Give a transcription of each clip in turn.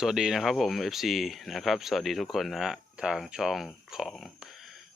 สวัสดีนะครับผม FC นะครับ สวัสดีทุกคนนะฮะทางช่องของ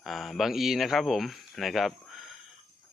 อ่าบางอีนะครับผมนะครับ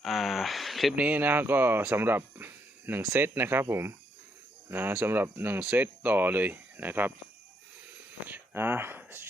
อ่าคลิปนี้นะก็สำหรับ 1 เซตนะครับผมนะสำหรับ 1 เซตต่อเลยนะครับนะ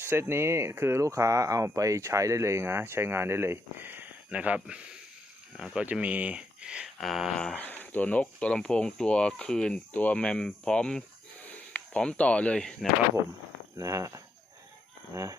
เซตนี้คือลูกค้าเอาไปใช้ได้เลยนะใช้งานได้เลยนะครับก็จะมีตัวนกตัวลำโพงตัวคืนตัวแมมพร้อม ร้อมต่อเลยนะครับผมนะฮะนะ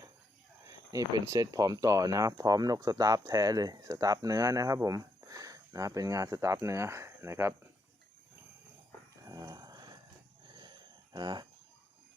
นี่เป็นเซตพร้อมต่อนะพร้อมนกสตาร์ฟแท้เลยสตาร์ฟเนื้อนะครับผมนะเป็นงานสตาร์ฟเนื้อนะครับนะ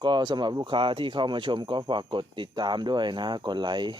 ก็สำหรับลูกค้าที่เข้ามาชมก็ฝากกดติดตามด้วยนะกดไลค์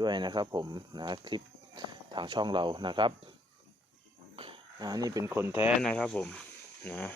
ด้วยนะครับผมนะคลิปทางช่องเรานะครับนะนี่เป็นคนแท้นะครับผมนะ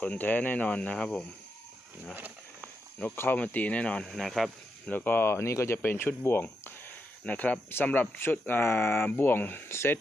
คนแท้แน่นอนนะครับผม นะนกเข้ามาตีแน่นอนนะครับ แล้วก็นนี้ก็จะเป็นชุดบ่วงนะครับสำหรับชุดบ่วงเซต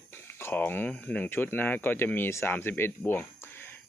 ของ 1 ชุดนะก็จะมี 31 บ่วง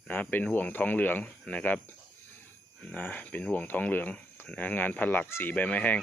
นะเป็นห่วงทองเหลืองนะครับนะเป็นห่วงทองเหลืองนะงานผลักสีใบไม้แห้ง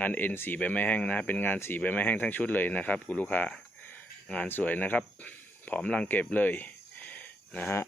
งานเอ็นสีใบไม้แห้งนะเป็นงานสีใบไม้แห้งทั้งชุดเลยนะครับคุณลูกค้างานสวยนะครับ ผอมรังเก็บเลยนะฮะ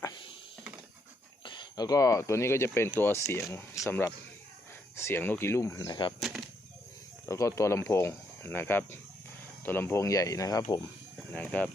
แล้วก็ตัวนี้ก็จะเป็นตัวเสียงสำหรับเสียงนกอีลุ่มนะครับ แล้วก็ตัวลำโพงนะครับ ตัวลำโพงใหญ่นะครับผมนะครับ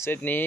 เซตนี้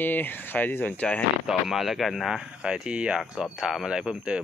ใครที่สนใจให้ติดต่อมาแล้วกันนะ ใครที่อยากสอบถามอะไรเพิ่มเติม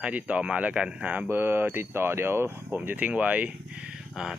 ให้ติดต่อมาแล้วกันหาเบอร์ติดต่อเดี๋ยว ผมจะทิ้งไว้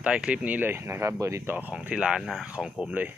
ใต้คลิปนี้เลยนะครับ เบอร์ติดต่อของที่ร้านนะของผมเลย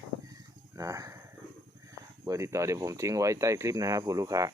นะเบอร์ติดต่อเดี๋ยวผมทิ้งไว้ใต้คลิปนะครับคุณลูกค้า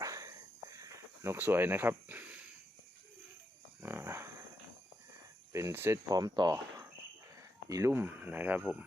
นกสวยนะครับ เป็นเซตพร้อมต่ออีลุ่มนะครับผม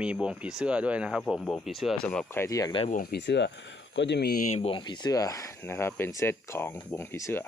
มีบ่วงผีเสื้อด้วยนะครับ ผมบ่วงผีเสื้อสำหรับใครที่อยากได้บ่วงผีเสื้อ ก็จะมีบ่วงผีเสื้อนะครับ เป็นเซตของบ่วงผีเสื้อ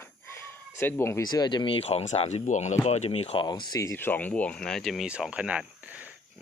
เซตบ่วงผีเสื้อจะมีของ 30บ่วง แล้วก็จะมีของ 42บ่วงนะจะมี 2 ขนาด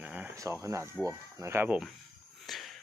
นะสองขนาดบ่วงนะครับผม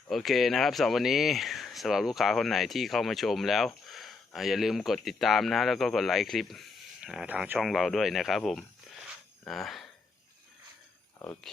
โอเคนะครับสำหรับวันนี้สำหรับลูกค้าคนไหนที่เข้ามาชมแล้ว อย่าลืมกดติดตามนะ แล้วก็กดไลค์คลิปทางช่องเราด้วยนะครับผมนะโอเค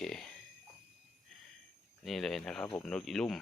นี่เลยนะครับผมนกอีลุ่ม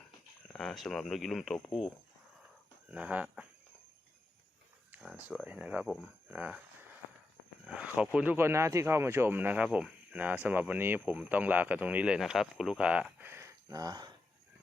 นะสำหรับนกอีลุ่มตัวผู้นะฮะสวยนะครับผมนะขอบคุณทุกคนนะที่เข้ามาชมนะครับผมนะสำหรับวันนี้ผมต้องลากันตรงนี้เลยนะครับ คุณลูกค้านะ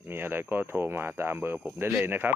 มีอะไรก็โทรมาตามเบอร์ผมได้เลยนะครับ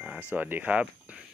อ่าสวัสดีครับ